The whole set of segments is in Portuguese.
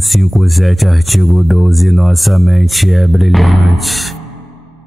157, artigo 12, nossa mente é brilhante.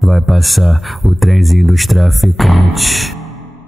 Vai passar o trenzinho dos traficantes.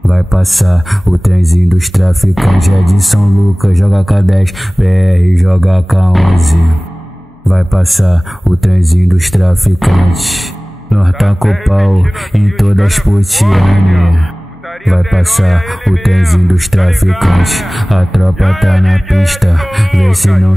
Vai passar o trenzinho dos traficantes. É de São Lucas, joga K10, BR, joga K11. Vai passar o trenzinho dos traficantes. Nós tá com pau em todas as putiane. Vai passar o trenzinho dos traficantes. A tropa tá na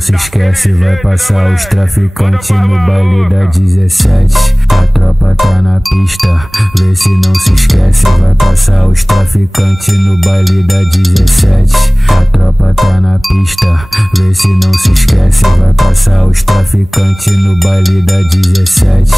não se esquece. Vai passar os traficantes no baile da 17. A tropa tá na pista. Vê se não se esquece. Vai passar os traficantes no baile da 17. A tropa tá na pista. Vê se não se esquece. Vai passar os traficantes no baile da 17.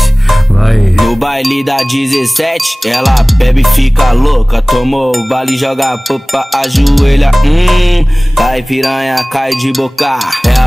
Vai. No baile da 17, ela bebe e fica louca. Tomou o baile, joga popa, ajoelha. Hum, cai piranha, cai de boca.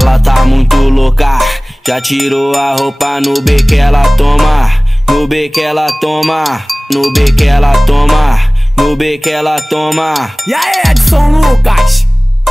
Ela tá muito louca. Já tirou a roupa no B que ela toma. No B que ela toma. No B que ela toma. No B que ela toma. E aí, Edson Lucas?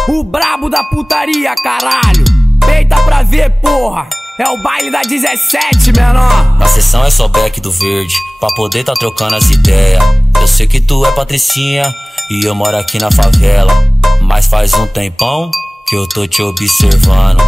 O brabo da putaria, caralho. Peita pra ver, porra. É o baile da 17, menor. Na sessão é só back do verde, pra poder tá trocando as ideias. Eu sei que tu é patricinha e eu moro aqui na favela. Mas faz um tempão que eu tô te observando.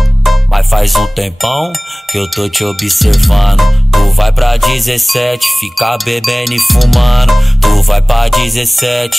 Mas faz um tempão que eu tô te observando. Tu vai pra 17, fica bebendo e fumando. Tu vai pra 17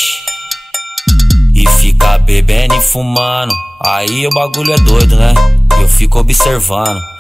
e fica bebendo e fumando. Aí o bagulho é doido, né? Eu fico observando.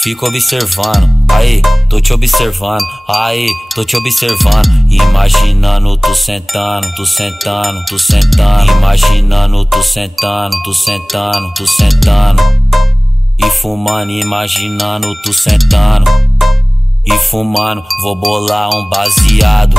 Fico observando, aí, tô te observando, aí, tô te observando. Imaginando tu sentando, tu sentando, tu sentando. Imaginando tu sentando, tu sentando, tu sentando. E fumando, imaginando tu sentando. E fumando, vou bolar um baseado.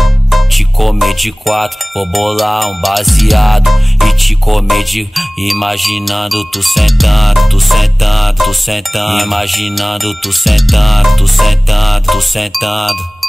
Te comer de quatro, vou bolar um baseado. E te comer de. Imaginando tu sentando, tu sentando, tu sentando. Imaginando tu sentando, tu sentando, tu sentando.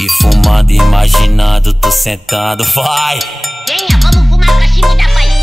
E fumando, imaginando tu sentando, vai! Venha, vamos fumar pra cima da paz.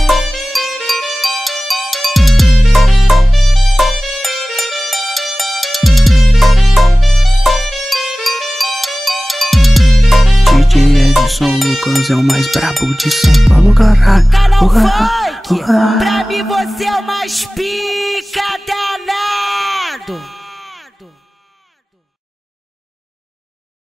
Lucas é o mais brabo de São Paulo, caralho. Canal Funk. Pra mim você é o mais pica danado.